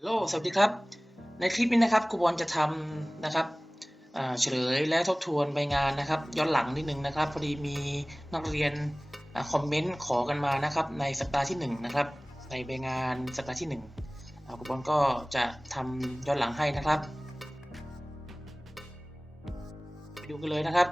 ฮัลโหลสวัสดีครับ ในคลิปนี้นะครับครูบอลจะทำนะครับเฉลยและทบทวนใบงานนะครับ ย้อนหลังนิดนึงนะครับ พอดีมีนักเรียนอคอมเมนต์ขอกันมานะครับ ในสัปดาห์ที่1นะครับ ในใบงานสัปดาห์ที่1อ่าครูบอลก็จะทำย้อนหลังให้นะครับไปดูกันเลยนะครับ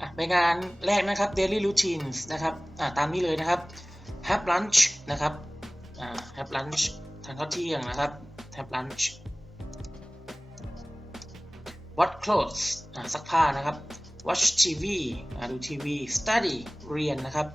อะใบงานแรกนะครับ daily routines นะครับอ่าตามนี้เลยนะครับ have lunch นะครับ อ่า have lunch ทานข้าวเที่ยงนะครับ have lunch wash clothes ซักผ้านะครับ watch TV ดูทีวี study เรียนนะครับ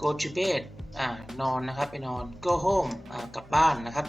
go to bed อนอนนะครับไปนอน go home กลับบ้านนะครับ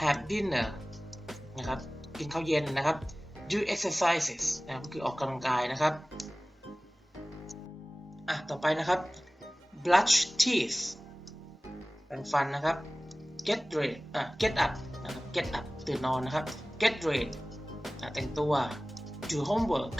have dinner นะครับกินข้าวเย็นนะครับ do exercises นะก็คือออกกำลังกายนะครับอะต่อไปนะครับ brush teeth แปรงฟันนะครับ get ready อะ get up นะครับ get up ตื่นนอนนะครับ get ready อะแต่งตัว do homework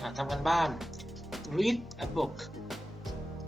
อะทำกันบ้าน read a book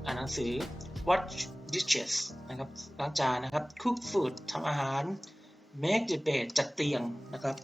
อ่านหนังสือ wash dishes นะครับล้างจานนะครับ cook food ทำอาหาร make the bed จัดเตียงนะครับ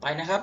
ไปนะครับ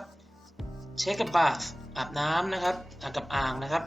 take a bath อาบน้ำนะครับอาบกับอ่างนะครับ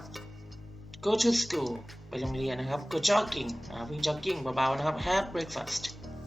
go to school ไปโรงเรียนนะครับ go jogging วิ่ง jogging เบาๆนะครับ have breakfast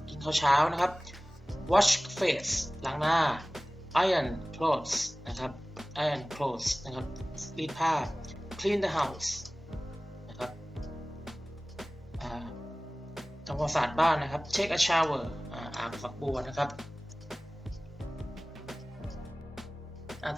กินข้าวเช้านะครับ wash face ล้างหน้า iron clothes นะครับ iron clothes นะครับรีดผ้า clean the house นะครับทำความสะอาดบ้านนะครับ take a shower อาบฝักบัวนะครับ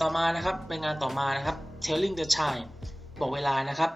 ต่อมานะครับเป็นงานต่อมานะครับ telling the time บอกเวลานะครับ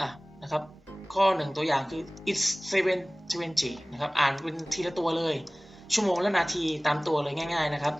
อะนะครับ ข้อหนึ่งตัวอย่างคือ it's seven twenty นะครับ อ่านเป็นทีละตัวเลย ชั่วโมงและนาทีตามตัวเลยง่ายๆนะครับ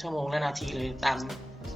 ชั่วโมงและนาทีเลยตาม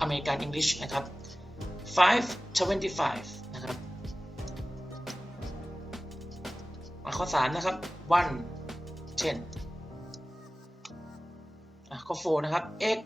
อเมริกันอังกฤษนะครับ five twenty five นะครับข้อสามนะครับ one ten ข้อ 4 นะครับ eight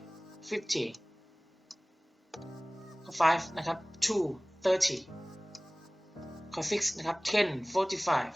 fifty ข้อ 5 นะครับ two thirty prefix นะครับ เช่น forty-five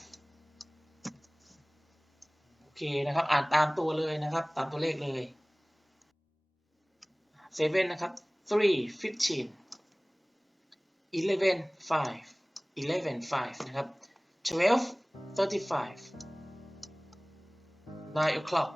โอเคนะครับ อ่านตามตัวเลยนะครับ ตามตัวเลขเลย seven นะครับ three fifteen eleven five eleven five นะครับ twelve thirty-five nine o'clock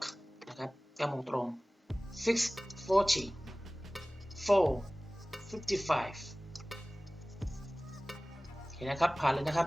นะครับเก้าโมงตรง six forty four fifty-five เคนนะครับผ่านเลยนะครับ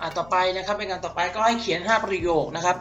อ่าต่อไปนะครับในงานต่อไปก็ให้เขียน 5 ประโยคนะครับ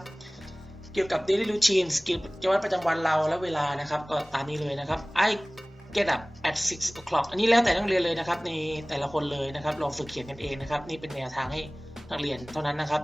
เกี่ยวกับ daily routine กิจวัตรประจำวันเราและเวลานะครับ ก็ตามนี้เลยนะครับ I get up at 6 o'clock อันนี้แล้วแต่นักเรียนเลยนะครับในแต่ละคนเลยนะครับ ลองฝึกเขียนกันเองนะครับ นี่เป็นแนวทางให้นักเรียนเท่านั้นนะครับ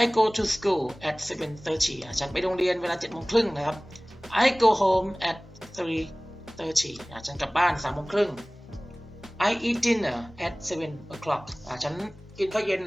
I go to school at 7:30 ฉันไปโรงเรียนเวลา7โมงครึ่งนะครับ I go home at 3:30 ฉันกลับบ้าน3โมงครึ่ง I eat dinner at 7 o'clock อ่าฉันกินข้าวเย็น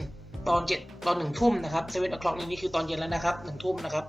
ตอน7ตอน1ทุ่มนะครับ7 o'clock นี่นี่คือตอนเย็นแล้วนะครับ1ทุ่มนะครับ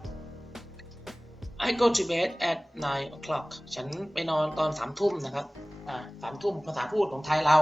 I go to bed at 9 o'clock ฉันไปนอนตอน3ทุ่มนะครับอ่า3ทุ่มภาษาพูดของไทยเรา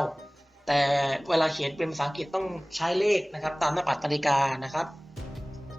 แต่เวลาเขียนเป็นภาษาอังกฤษต้องใช้เลขนะครับ ตามหน้าปัดนาฬิกานะครับ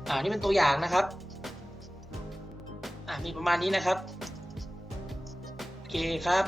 อ่านี่เป็นตัวอย่างนะครับ อ่ามีประมาณนี้นะครับ โอเคครับ